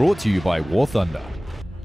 brought to you by War Thunder.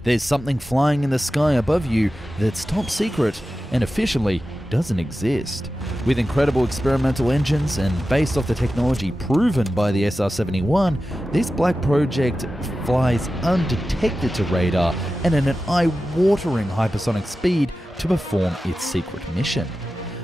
There's something flying in the sky above you that's top secret and officially doesn't exist. With incredible experimental engines and based off the technology proven by the SR 71, this black project flies undetected to radar and at an eye watering hypersonic speed to perform its secret mission.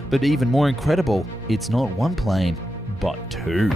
But even more incredible, it's not one plane, but two.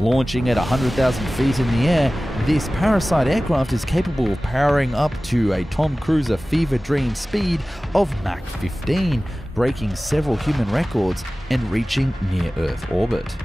Launching at 100,000 feet in the air, this Parasite aircraft is capable of powering up to a Tom Cruiser fever dream speed of Mach 15, breaking several human records and reaching near Earth orbit.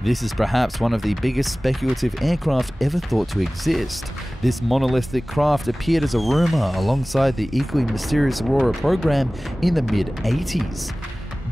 This is perhaps one of the biggest speculative aircraft ever thought to exist. This monolithic craft appeared as a rumor alongside the equally mysterious Aurora program in the mid 80s.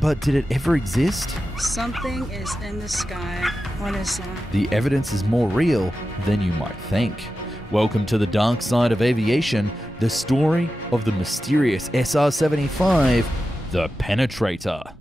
But did it ever exist? Something is in the sky. What is that? The evidence is more real than you might think. Welcome to the dark side of aviation, the story of the mysterious SR 75, the Penetrator.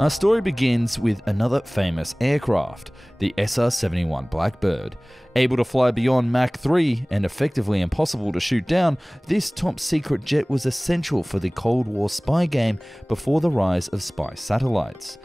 Our story begins with another famous aircraft, the SR 71 Blackbird. Able to fly beyond Mach 3 and effectively impossible to shoot down, this top secret jet was essential for the Cold War spy game before the rise of spy satellites,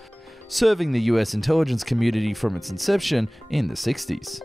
serving the US intelligence community from its inception in the 60s.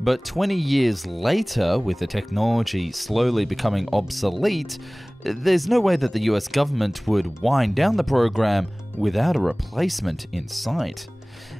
But 20 years later, with the technology slowly becoming obsolete, there's no way that the US government would wind down the program without a replacement in sight.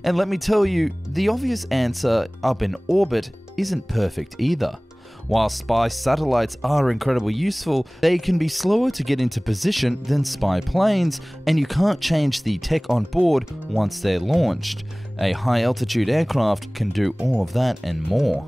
And let me tell you, the obvious answer up in orbit isn't perfect either. While spy satellites are incredibly useful, they can be slower to get into position than spy planes, and you can't change the tech on board once they're launched. A high altitude aircraft can do all of that and more.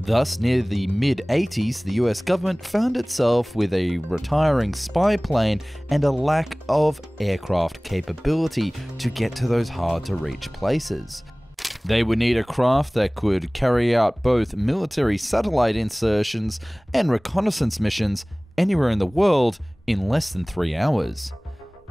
Thus, near the mid 80s, the US government found itself with a retiring spy plane and a lack of aircraft capability to get to those hard to reach places. They would need a craft that could carry out both military satellite insertions and reconnaissance missions anywhere in the world in less than three hours.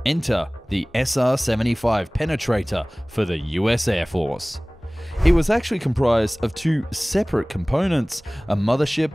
Enter the SR 75 Penetrator for the US Air Force. It was actually comprised of two separate components a mothership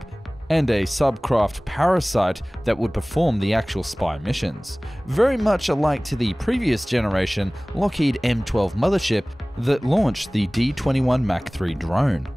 and a subcraft parasite that would perform the actual spy missions. Very much alike to the previous generation Lockheed M12 mothership that launched the D 21 Mach 3 drone.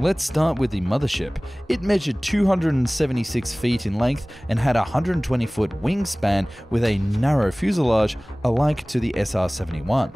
Let's start with the mothership. It measured 276 feet in length and had a 120 foot wingspan with a narrow fuselage alike to the SR 71.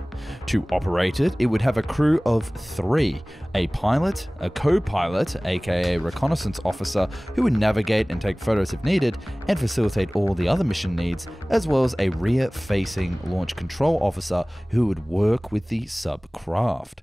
To operate it, it would have a crew of three a pilot, a co pilot, aka reconnaissance officer, who would navigate and take photos if needed and facilitate all the other mission needs, as well as a rear facing launch control officer who would work with the subcraft.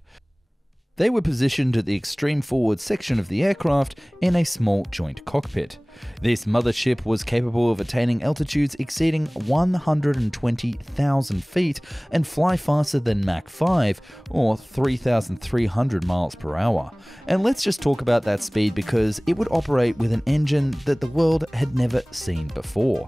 They were positioned at the extreme forward section of the aircraft in a small joint cockpit. This mothership was capable of attaining altitudes exceeding 120,000 feet and fly faster than Mach 5 or 3,300 miles per hour. And let's just talk about that speed because it would operate with an engine that the world had never seen before.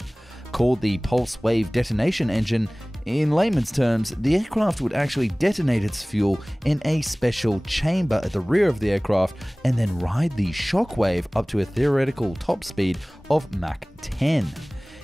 Called the Pulse Wave Detonation Engine, in layman's terms, the aircraft would actually detonate its fuel in a special chamber at the rear of the aircraft and then ride the shockwave up to a theoretical top speed of Mach 10.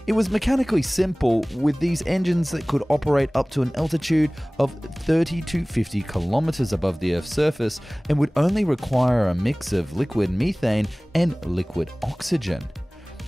It was mechanically simple, with these engines that could operate up to an altitude of 30 to 50 kilometers above the Earth's surface and would only require a mix of liquid methane and liquid oxygen.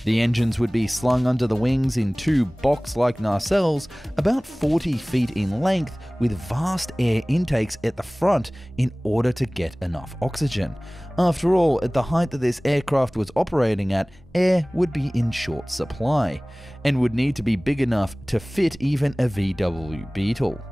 The engines would be slung under the wings in two box like nacelles, about 40 feet in length, with vast air intakes at the front in order to get enough oxygen. After all, at the height that this aircraft was operating at, air would be in short supply, and would need to be big enough to fit even a VW Beetle.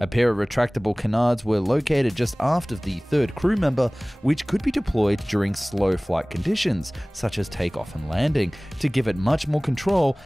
A pair of retractable canards were located just aft of the third crew member, which could be deployed during slow flight conditions, such as takeoff and landing, to give it much more control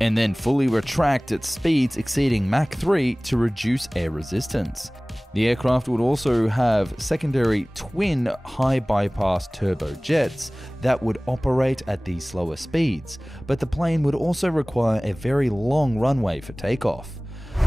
and then fully retract at speeds exceeding Mach 3 to reduce air resistance. The aircraft would also have secondary twin high bypass turbojets that would operate at these slower speeds, but the plane would also require a very long runway for takeoff.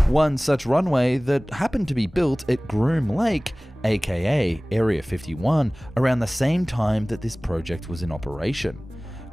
One such runway that happened to be built at Groom Lake, aka Area 51, around the same time that this project was in operation.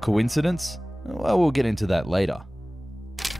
Coincidence? Well, we'll get into that later.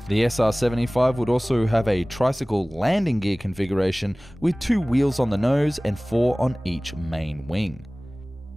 The SR-75 would also have a tricycle landing gear configuration with two wheels on the nose and four on each main wing.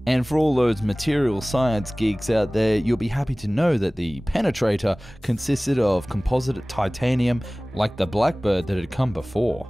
And for all those material science geeks out there, you'll be happy to know that the penetrator consisted of composite titanium like the Blackbird that had come before.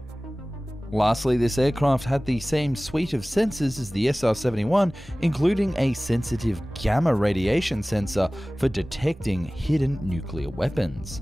Lastly, this aircraft had the same suite of sensors as the SR 71, including a sensitive gamma radiation sensor for detecting hidden nuclear weapons.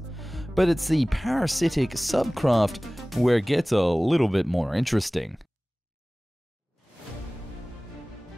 But it's the parasitic subcraft where it gets a little bit more interesting.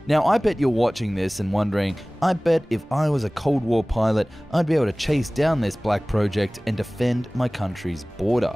Now, I bet you're watching this and wondering, I bet if I was a Cold War pilot, I'd be able to chase down this black project and defend my country's border.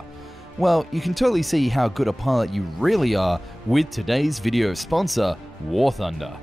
Well, you can totally see how good a pilot you really are with today's video sponsor, War Thunder.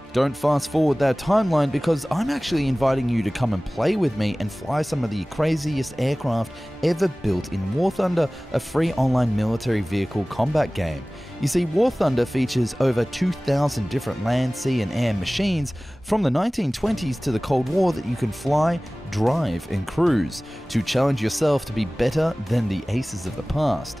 Don't fast forward that timeline because I'm actually inviting you to come and play with me and fly some of the craziest aircraft ever built in War Thunder, a free online military vehicle combat game. You see, War Thunder features over 2,000 different land, sea, and air machines from the 1920s to the Cold War that you can fly, drive, and cruise to challenge yourself to be better than the aces of the past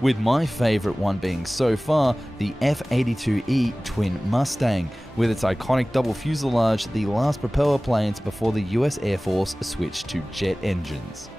with my favourite one being so far the F 82E Twin Mustang, with its iconic double fuselage, the last propeller planes before the US Air Force switched to jet engines.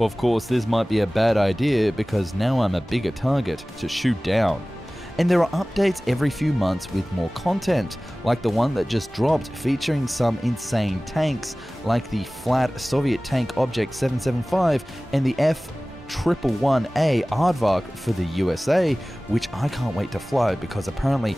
Of course, this might be a bad idea because now I'm a bigger target to shoot down. And there are updates every few months with more content, like the one that just dropped featuring some insane tanks, like the flat Soviet tank Object 775 and the F Triple One A Aardvark for the USA, which I can't wait to fly because apparently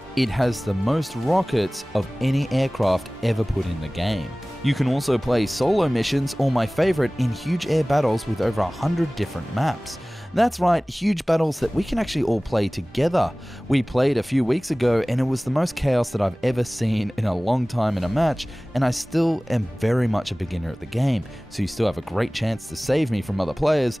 it has the most rockets of any aircraft ever put in the game. You can also play solo missions or my favorite in huge air battles with over 100 different maps. That's right, huge battles that we can actually all play together. We played a few weeks ago and it was the most chaos that I've ever seen in a long time in a match, and I still am very much a beginner at the game, so you still have a great chance to save me from other players,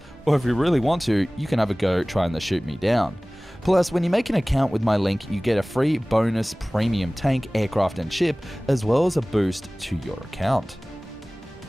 or if you really want to, you can have a go trying to shoot me down. Plus, when you make an account with my link, you get a free bonus premium tank, aircraft, and ship, as well as a boost to your account.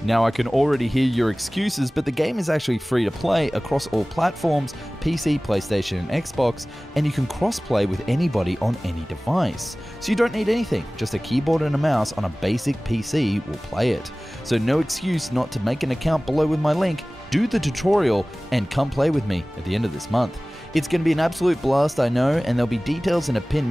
Now, I can already hear your excuses, but the game is actually free to play across all platforms PC, PlayStation, and Xbox, and you can cross play with anybody on any device. So you don't need anything, just a keyboard and a mouse on a basic PC will play it. So, no excuse not to make an account below with my link, do the tutorial, and come play with me at the end of this month. It's going to be an absolute blast, I know, and there'll be details in a pinned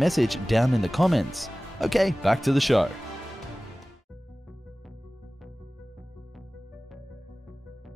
message down in the comments. Okay, back to the show.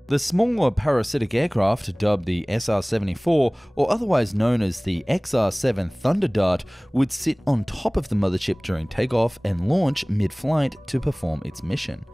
The smaller parasitic aircraft, dubbed the SR 74 or otherwise known as the XR 7 Thunder Dart, would sit on top of the mothership during takeoff and launch mid flight to perform its mission.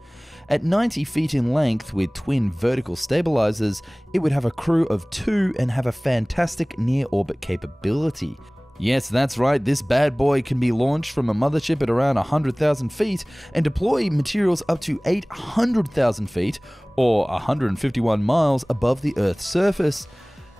At 90 feet in length with twin vertical stabilizers, it would have a crew of two and have a fantastic near orbit capability. Yes, that's right, this bad boy can be launched from a mothership at around 100,000 feet and deploy materials up to 800,000 feet, or 151 miles above the Earth's surface.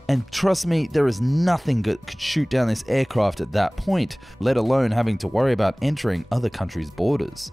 And trust me, there is nothing that could shoot down this aircraft at that point, let alone having to worry about entering other countries' borders.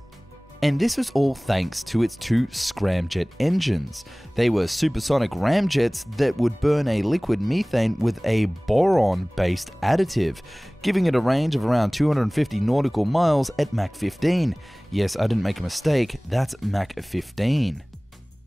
And this was all thanks to its two scramjet engines. They were supersonic ramjets that would burn a liquid methane with a boron based additive, giving it a range of around 250 nautical miles at Mach 15. Yes, I didn't make a mistake, that's Mach 15.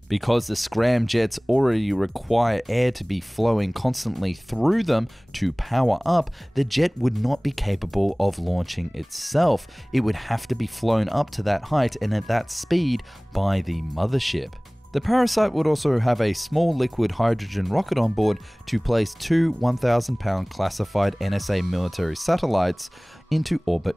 Because the scramjets already require air to be flowing constantly through them to power up, the jet would not be capable of launching itself. It would have to be flown up to that height and at that speed by the mothership. The Parasite would also have a small liquid hydrogen rocket on board to place two 1,000 pound classified NSA military satellites into orbit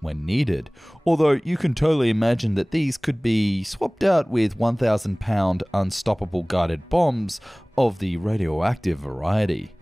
when needed. Although you can totally imagine that these could be swapped out with 1,000 pound unstoppable guided bombs of the radioactive variety.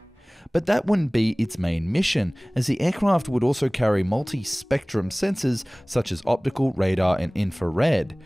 But that wouldn't be its main mission, as the aircraft would also carry multi spectrum sensors such as optical, radar, and infrared,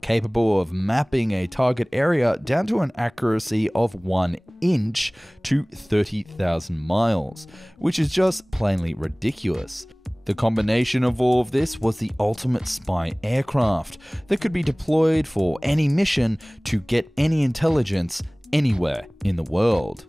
capable of mapping a target area down to an accuracy of 1 inch to 30,000 miles, which is just plainly ridiculous. The combination of all of this was the ultimate spy aircraft that could be deployed for any mission to get any intelligence anywhere in the world.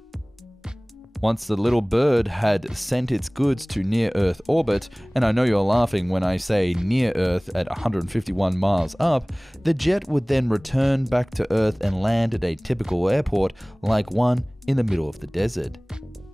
Once the little bird had sent its goods to near Earth orbit, and I know you're laughing when I say near Earth at 151 miles up, the jet would then return back to Earth and land at a typical airport like one in the middle of the desert.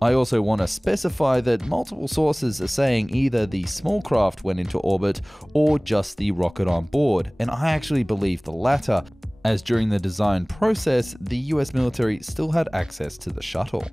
I also want to specify that multiple sources are saying either the small craft went into orbit or just the rocket on board, and I actually believe the latter, as during the design process, the US military still had access to the shuttle.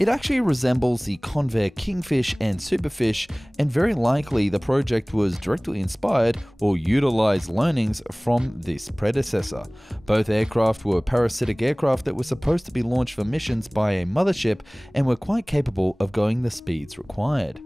It actually resembles the Convair Kingfish and Superfish, and very likely the project was directly inspired or utilized learnings from this predecessor. Both aircraft were parasitic aircraft that were supposed to be launched for missions by a mothership and were quite capable of going the speeds required.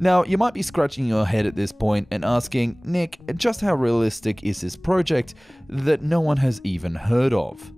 Now, you might be scratching your head at this point and asking, Nick, just how realistic is this project that no one has even heard of?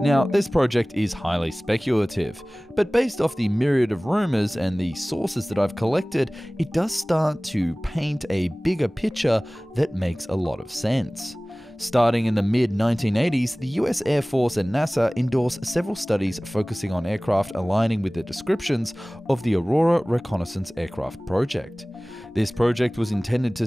Now, this project is highly speculative, but based off the myriad of rumours and the sources that I've collected, it does start to paint a bigger picture that makes a lot of sense. Starting in the mid 1980s, the US Air Force and NASA endorsed several studies focusing on aircraft aligning with the descriptions of the Aurora Reconnaissance Aircraft Project. This project was intended to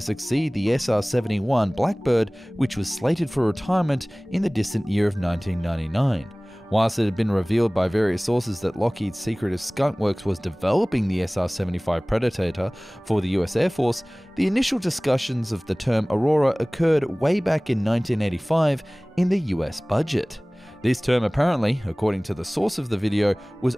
succeed the SR 71 Blackbird, which was slated for retirement in the distant year of 1999. Whilst it had been revealed by various sources that Lockheed's secretive Skunk Works was developing the SR 75 Predator for the US Air Force, the initial discussions of the term Aurora occurred way back in 1985 in the US budget. This term apparently, according to the source of the video, was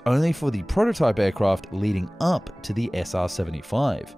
only for the prototype aircraft leading up to the SR 75.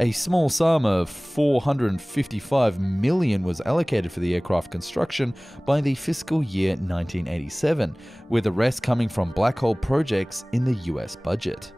A small sum of 455 million was allocated for the aircraft construction by the fiscal year 1987, with the rest coming from black hole projects in the US budget.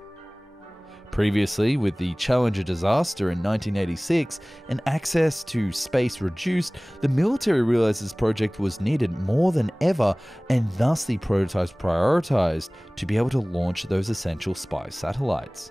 Previously, with the Challenger disaster in 1986 and access to space reduced, the military realized this project was needed more than ever, and thus the prototypes prioritized to be able to launch those essential spy satellites.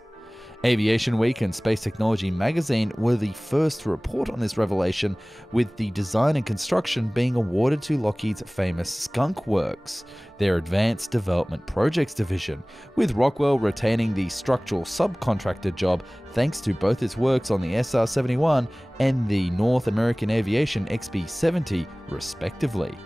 Aviation Week and Space Technology magazine were the first to report on this revelation, with the design and construction being awarded to Lockheed's famous Skunk Works, their Advanced Development Projects division, with Rockwell retaining the structural subcontractor job thanks to both its works on the SR 71 and the North American Aviation XB 70, respectively.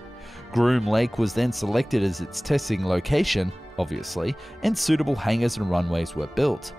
Groom Lake was then selected as its testing location, obviously, and suitable hangars and runways were built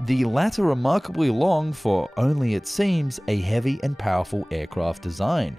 the latter remarkably long for only, it seems, a heavy and powerful aircraft design.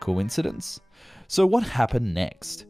Coincidence? So, what happened next?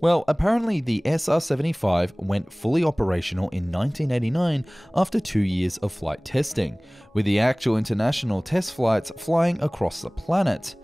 Well, apparently the SR 75 went fully operational in 1989 after two years of flight testing, with the actual international test flights flying across the planet.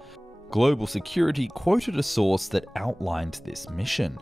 Global Security quoted a source that outlined this mission.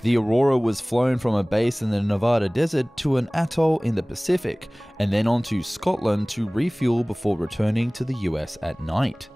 The Aurora was flown from a base in the Nevada desert to an atoll in the Pacific, and then on to Scotland to refuel before returning to the US at night.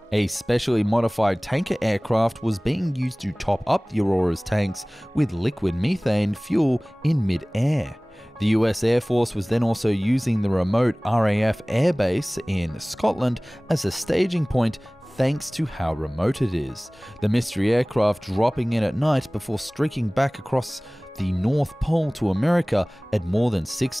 A specially modified tanker aircraft was being used to top up the Aurora's tanks with liquid methane fuel in mid-air. The US Air Force was then also using the remote RAF airbase in Scotland as a staging point thanks to how remote it is. The mystery aircraft dropping in at night before streaking back across the North Pole to America at more than six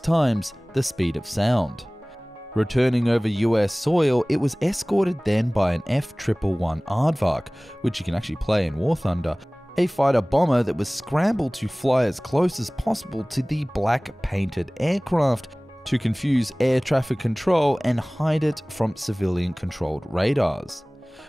times the speed of sound. Returning over US soil, it was escorted then by an F111 Aardvark, which you can actually play in War Thunder, a fighter bomber that was scrambled to fly as close as possible to the black painted aircraft to confuse air traffic control and hide it from civilian controlled radars.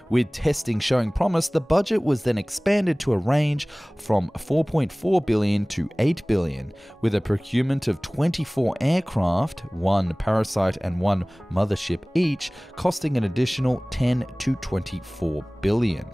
With testing showing promise, the budget was then expanded to a range from 4.4 billion to 8 billion, with a procurement of 24 aircraft, one Parasite and one Mothership each, costing an additional 10 to 24 billion.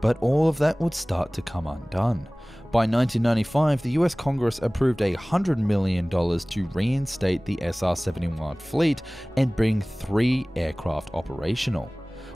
But all of that would start to come undone. By 1995, the US Congress approved $100 million to reinstate the SR 71 fleet and bring three aircraft operational.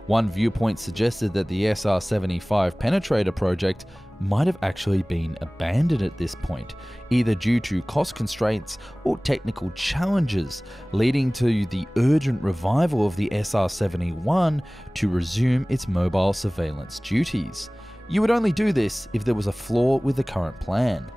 One viewpoint suggested that the SR 75 penetrator project might have actually been abandoned at this point, either due to cost constraints or technical challenges, leading to the urgent revival of the SR 71 to resume its mobile surveillance duties. You would only do this if there was a flaw with the current plan.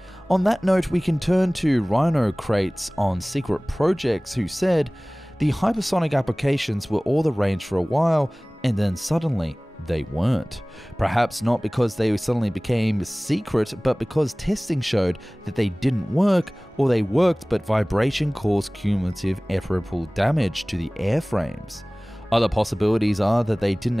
On that note, we can turn to Rhino Crates on Secret Projects, who said, the hypersonic applications were all the rage for a while, and then suddenly they weren't. Perhaps not because they suddenly became secret, but because testing showed that they didn't work, or they worked but vibration caused cumulative irreparable damage to the airframes. Other possibilities are that they didn't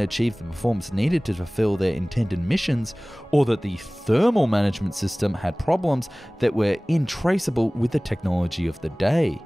achieve the performance needed to fulfill their intended missions, or that the thermal management system had problems that were intraceable with the technology of the day.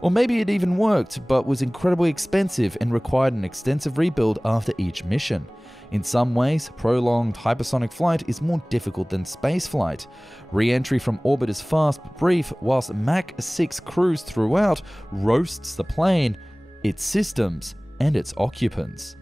Or maybe it even worked, but was incredibly expensive and required an extensive rebuild after each mission. In some ways, prolonged hypersonic flight is more difficult than spaceflight. Re entry from orbit is fast but brief, whilst Mach 6 cruise throughout roasts the plane, its systems, and its occupants.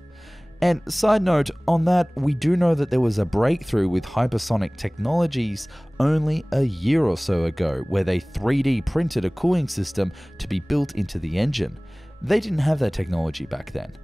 And side note on that, we do know that there was a breakthrough with hypersonic technologies only a year or so ago, where they 3D printed a cooling system to be built into the engine. They didn't have that technology back then.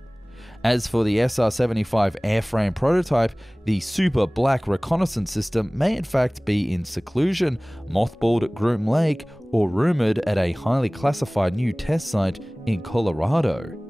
As for the SR 75 airframe prototype, the Super Black reconnaissance system may in fact be in seclusion, mothballed at Groom Lake, or rumored at a highly classified new test site in Colorado.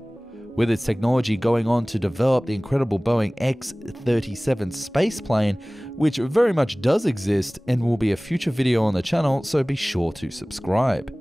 With its technology going on to develop the incredible Boeing X 37 spaceplane, which very much does exist and will be a future video on the channel, so be sure to subscribe.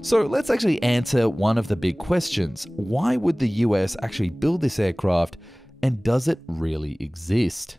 So let's actually answer one of the big questions. Why would the US actually build this aircraft and does it really exist?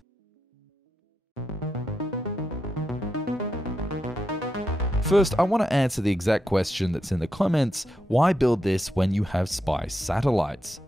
First, I want to answer the exact question that's in the comments why build this when you have spy satellites?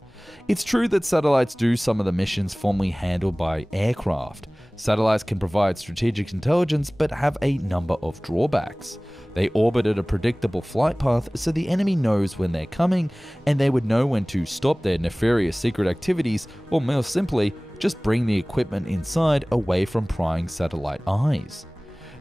It's true that satellites do some of the missions formerly handled by aircraft. Satellites can provide strategic intelligence but have a number of drawbacks. They orbit at a predictable flight path so the enemy knows when they're coming and they would know when to stop their nefarious secret activities or more simply, just bring the equipment inside away from prying satellite eyes.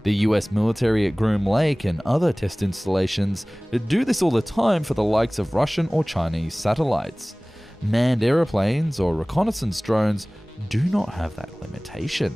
The US military at Groom Lake and other test installations do this all the time for the likes of Russian or Chinese satellites. Manned aeroplanes or reconnaissance drones do not have that limitation.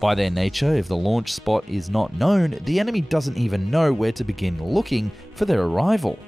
By their nature, if the launch spot is not known, the enemy doesn't even know where to begin looking for their arrival.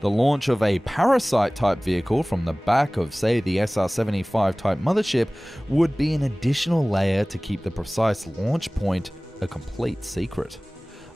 The launch of a parasite type vehicle from the back of, say, the SR 75 type mothership would be an additional layer to keep the precise launch point a complete secret.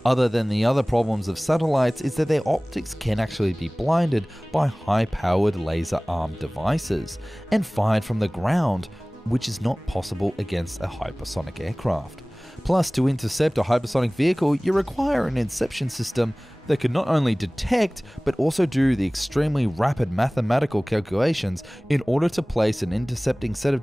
Other than the other problems of satellites is that their optics can actually be blinded by high powered laser armed devices and fired from the ground, which is not possible against a hypersonic aircraft. Plus, to intercept a hypersonic vehicle, you require an inception system that can not only detect, but also do the extremely rapid mathematical calculations in order to place an intercepting set of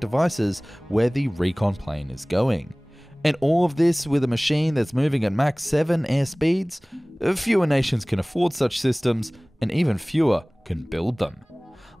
devices where the recon plane is going. And all of this with a machine that's moving at Mach 7 airspeeds? Fewer nations can afford such systems, and even fewer can build them.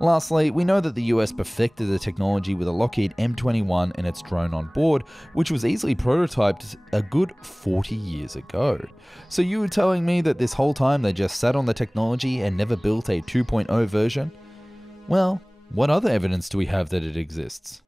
Lastly, we know that the US perfected the technology with a Lockheed M21 and its drone on board, which was easily prototyped a good 40 years ago. So you were telling me that this whole time they just sat on the technology and never built a 2.0 version? Well, what other evidence do we have that it exists?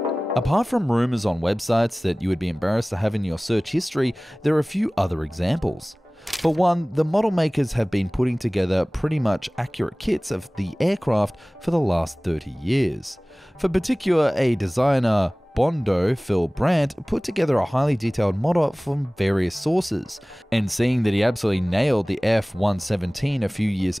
Apart from rumors on websites that you would be embarrassed to have in your search history, there are a few other examples. For one, the model makers have been putting together pretty much accurate kits of the aircraft for the last 30 years. For particular, a designer, Bondo Phil Brandt put together a highly detailed model from various sources, and seeing that he absolutely nailed the F 117 a few years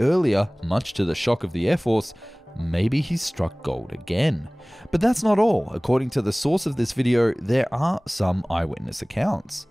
earlier, much to the shock of the Air Force, maybe he struck gold again. But that's not all. According to the source of this video, there are some eyewitness accounts.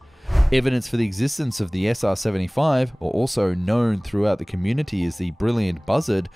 Evidence for the existence of the SR-75, or also known throughout the community as the Brilliant Buzzard,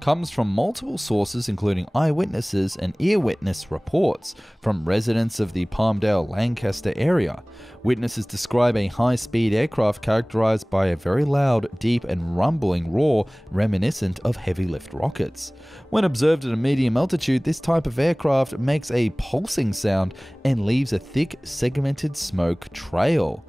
comes from multiple sources, including eyewitnesses and ear witness reports from residents of the Palmdale Lancaster area. Witnesses describe a high speed aircraft characterized by a very loud, deep, and rumbling roar reminiscent of heavy lift rockets. When observed at a medium altitude, this type of aircraft makes a pulsing sound and leaves a thick, segmented smoke trail,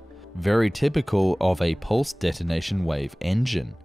very typical of a pulse detonation wave engine.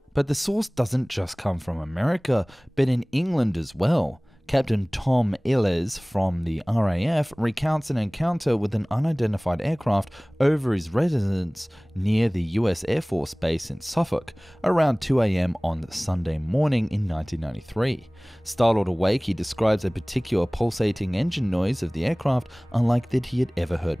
But the source doesn't just come from America, but in England as well. Captain Tom Illes from the RAF recounts an encounter with an unidentified aircraft over his residence near the US Air Force Base in Suffolk around 2 am on Sunday morning in 1993. Startled awake, he describes a particular pulsating engine noise of the aircraft unlike that he had ever heard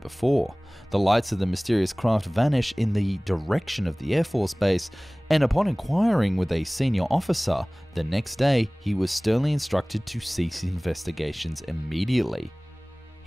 before. The lights of the mysterious craft vanish in the direction of the Air Force Base, and upon inquiring with a senior officer, the next day he was sternly instructed to cease investigations immediately.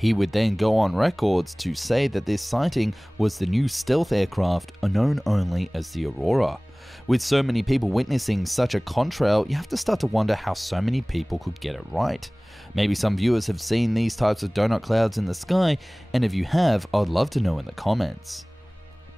He would then go on records to say that this sighting was the new stealth aircraft known only as the Aurora. With so many people witnessing such a contrail, you have to start to wonder how so many people could get it right. Maybe some viewers have seen these types of donut clouds in the sky, and if you have, I'd love to know in the comments.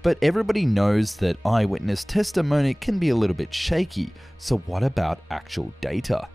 But everybody knows that eyewitness testimony can be a little bit shaky, so what about actual data?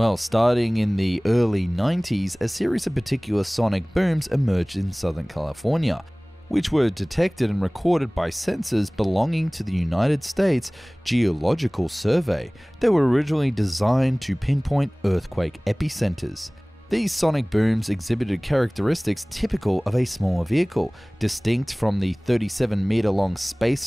Well, starting in the early 90s, a series of particular sonic booms emerged in Southern California, which were detected and recorded by sensors belonging to the United States Geological Survey. They were originally designed to pinpoint earthquake epicenters. These sonic booms exhibited characteristics typical of a smaller vehicle, distinct from the 37 meter long Space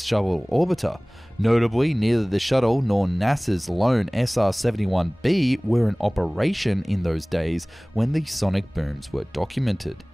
Shuttle orbiter. Notably, neither the shuttle nor NASA's lone SR 71B were in operation in those days when the sonic booms were documented.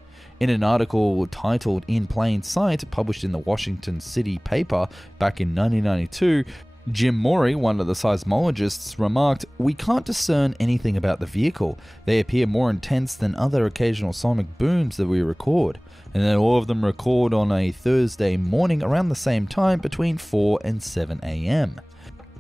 In an article titled In Plain Sight, published in the Washington City paper back in 1992, Jim Mori, one of the seismologists, remarked, We can't discern anything about the vehicle. They appear more intense than other occasional sonic booms that we record. And then all of them record on a Thursday morning around the same time between 4 and 7 am.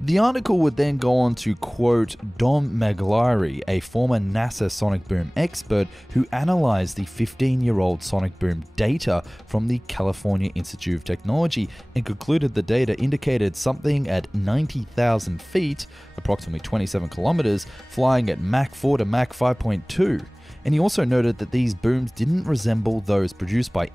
The article would then go on to quote Dom Maglieri, a former NASA sonic boom expert who analyzed the 15 year old sonic boom data from the California Institute of Technology and concluded the data indicated something at 90,000 feet, approximately 27 kilometers, flying at Mach 4 to Mach 5.2 and he also noted that these booms didn't resemble those produced by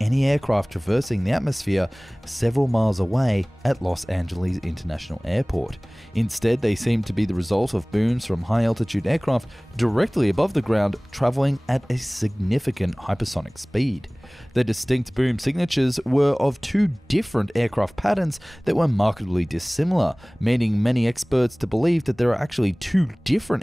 any aircraft traversing the atmosphere several miles away at Los Angeles International Airport. Instead, they seemed to be the result of booms from high altitude aircraft directly above the ground traveling at a significant hypersonic speed. The distinct boom signatures were of two different aircraft patterns that were markedly dissimilar, meaning many experts to believe that there are actually two different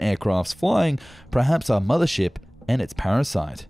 aircrafts flying, perhaps a mothership and its parasite.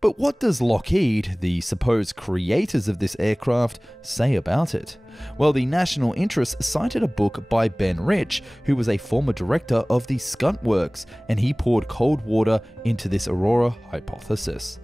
But what does Lockheed, the supposed creators of this aircraft, say about it? Well, the National Interest cited a book by Ben Rich, who was a former director of the Skunk Works, and he poured cold water into this Aurora hypothesis.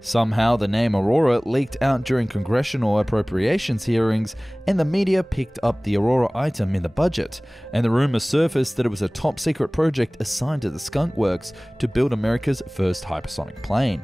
Somehow, the name Aurora leaked out during congressional appropriations hearings, and the media picked up the Aurora item in the budget. And the rumor surfaced that it was a top secret project assigned to the Skunk Works to build America's first hypersonic plane.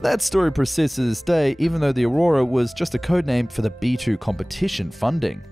That story persists to this day, even though the Aurora was just a codename for the B 2 competition funding.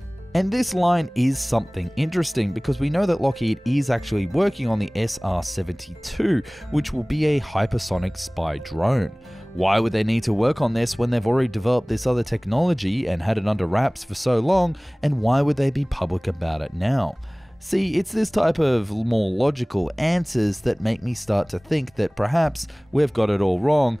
And this line is something interesting because we know that Lockheed is actually working on the SR 72, which will be a hypersonic spy drone. Why would they need to work on this when they've already developed this other technology and had it under wraps for so long, and why would they be public about it now? See, it's this type of more logical answers that make me start to think that perhaps we've got it all wrong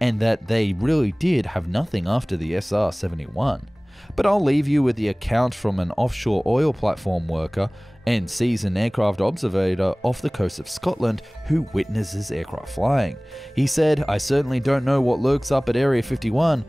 and that they really did have nothing after the SR 71. But I'll leave you with the account from an offshore oil platform worker and sees an aircraft observer off the coast of Scotland who witnesses aircraft flying. He said, I certainly don't know what lurks up at Area 51,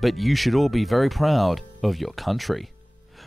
but you should all be very proud of your country.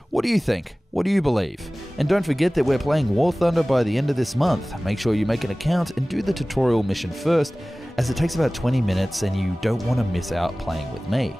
What do you think? What do you believe? And don't forget that we're playing War Thunder by the end of this month. Make sure you make an account and do the tutorial mission first, as it takes about 20 minutes and you don't want to miss out playing with me.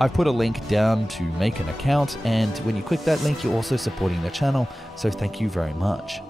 I've put a link down to make an account, and when you click that link, you're also supporting the channel, so thank you very much.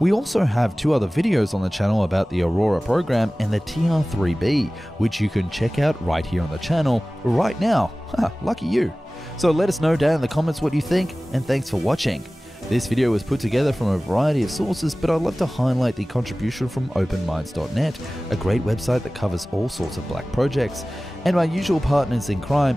We also have two other videos on the channel about the Aurora program and the TR3B, which you can check out right here on the channel right now. Lucky you. So let us know down in the comments what you think, and thanks for watching. This video was put together from a variety of sources, but I'd love to highlight the contribution from OpenMinds.net, a great website that covers all sorts of black projects, and my usual partners in crime,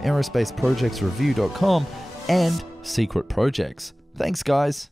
AerospaceProjectsReview.com and Secret Projects. Thanks, guys.